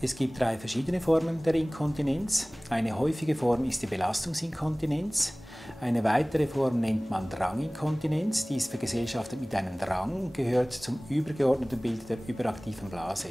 Es gibt drei verschiedene Formen der Inkontinenz. Eine häufige Form ist die Belastungsinkontinenz. Eine weitere Form nennt man Dranginkontinenz. Die ist vergesellschaftet mit einem Drang und gehört zum übergeordneten Bild der überaktiven Blase.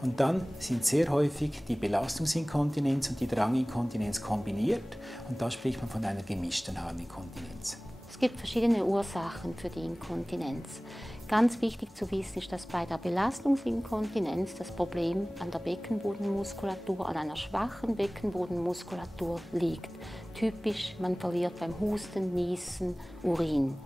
Und dann sind sehr häufig die Belastungsinkontinenz und die Dranginkontinenz kombiniert und da spricht man von einer gemischten Harninkontinenz. Es gibt verschiedene Ursachen für die Inkontinenz. Ganz wichtig zu wissen ist, dass bei der Belastungsinkontinenz das Problem an der Beckenbodenmuskulatur, an einer schwachen Beckenbodenmuskulatur liegt. Typisch, man verliert beim Husten, Niesen, Urin.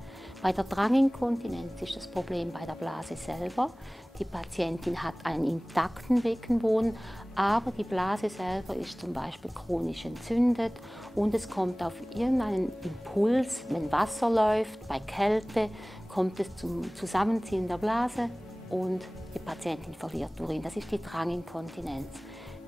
Bei der Dranginkontinenz ist das Problem bei der Blase selber. Die Patientin hat einen intakten Beckenboden, aber die Blase selber ist zum Beispiel chronisch entzündet und es kommt auf irgendeinen Impuls, wenn Wasser läuft, bei Kälte kommt es zum Zusammenziehen der Blase und die Patientin verliert Urin. Das ist die Dranginkontinenz.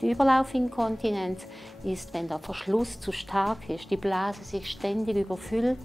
Die Überlaufinkontinenz ist, wenn der Verschluss zu stark ist, die Blase sich ständig überfüllt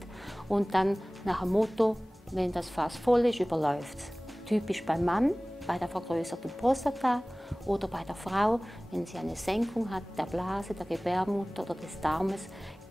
und dann nach dem Motto, wenn das Fass voll ist, überläuft es. Typisch beim Mann, bei der vergrößerten Prostata oder bei der Frau, wenn sie eine Senkung hat der Blase, der Gebärmutter oder des Darmes,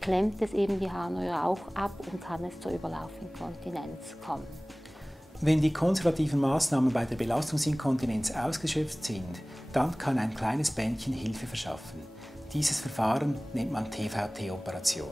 klemmt es eben die Harnröhre auch ab und kann es zur Überlaufinkontinenz kommen. Wenn die konservativen Maßnahmen bei der Belastungsinkontinenz ausgeschöpft sind, dann kann ein kleines Bändchen Hilfe verschaffen. Dieses Verfahren nennt man TVT-Operation.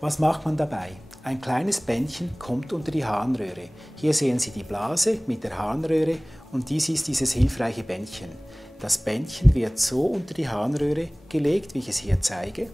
Was macht man dabei? Ein kleines Bändchen kommt unter die Harnröhre. Hier sehen Sie die Blase mit der Harnröhre und dies ist dieses hilfreiche Bändchen. Das Bändchen wird so unter die Harnröhre gelegt, wie ich es hier zeige,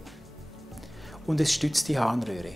und es stützt die Harnröhre.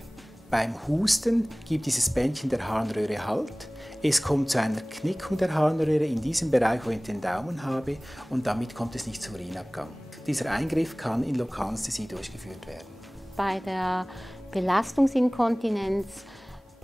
Beim Husten gibt dieses Bändchen der Harnröhre Halt es kommt zu einer Knickung der Harnröhre in diesem Bereich, wo ich den Daumen habe und damit kommt es nicht zu Urinabgang. Dieser Eingriff kann in Lokalanästhesie durchgeführt werden. Bei der Belastungsinkontinenz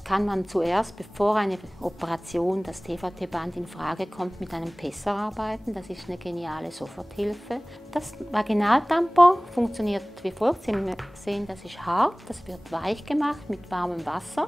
kann man zuerst, bevor eine Operation das TVT-Band in Frage kommt, mit einem Pesser arbeiten. Das ist eine geniale Soforthilfe. Das Vaginaltampon funktioniert wie folgt. Sie sehen, das ist hart, das wird weich gemacht mit warmem Wasser,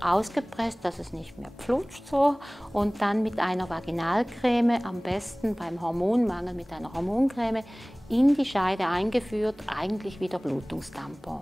ausgepresst, dass es nicht mehr flutscht so und dann mit einer Vaginalcreme, am besten beim Hormonmangel mit einer Hormoncreme, in die Scheide eingeführt, eigentlich wie der Blutungstampon.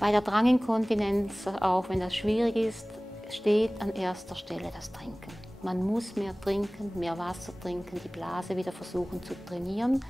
Bei der Dranginkontinenz, auch wenn das schwierig ist, steht an erster Stelle das Trinken. Man muss mehr trinken, mehr Wasser trinken, die Blase wieder versuchen zu trainieren,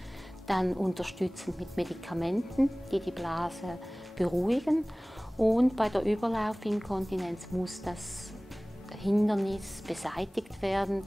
dann unterstützend mit Medikamenten, die die Blase beruhigen. Und bei der Überlaufinkontinenz muss das Hindernis beseitigt werden.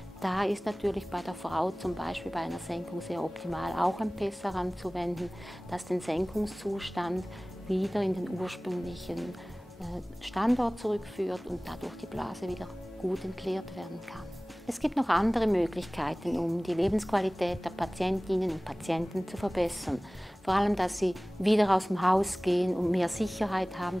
Da ist natürlich bei der Frau zum Beispiel bei einer Senkung sehr optimal auch ein Pesser anzuwenden, dass den Senkungszustand wieder in den ursprünglichen äh, Standort zurückführt und dadurch die Blase wieder gut entleert werden kann. Es gibt noch andere Möglichkeiten, um die Lebensqualität der Patientinnen und Patienten zu verbessern. Vor allem, dass sie wieder aus dem Haus gehen und mehr Sicherheit haben,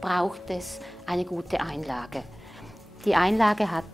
braucht es eine gute Einlage. Die Einlage hat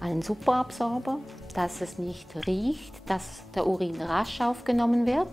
einen Superabsorber, dass es nicht riecht, dass der Urin rasch aufgenommen wird.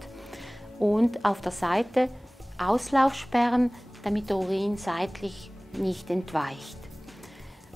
Und auf der Seite Auslaufsperren, damit der Urin seitlich nicht entweicht.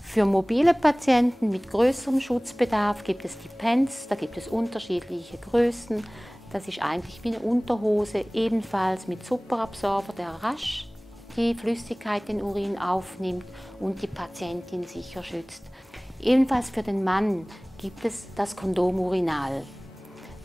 Für mobile Patienten mit größerem Schutzbedarf gibt es die Pens, da gibt es unterschiedliche Größen. Das ist eigentlich wie eine Unterhose, ebenfalls mit Superabsorber, der rasch die Flüssigkeit, den Urin aufnimmt und die Patientin sicher schützt. Ebenfalls für den Mann gibt es das Kondom Urinal.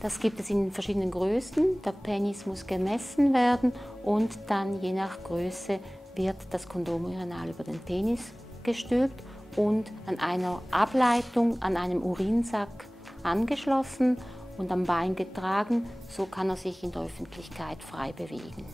Das gibt es in verschiedenen Größen. Der Penis muss gemessen werden und dann je nach Größe wird das Kondomurinal über den Penis gestülpt und an einer Ableitung an einem Urinsack angeschlossen und am Bein getragen. So kann er sich in der Öffentlichkeit frei bewegen.